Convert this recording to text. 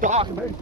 dagen mee.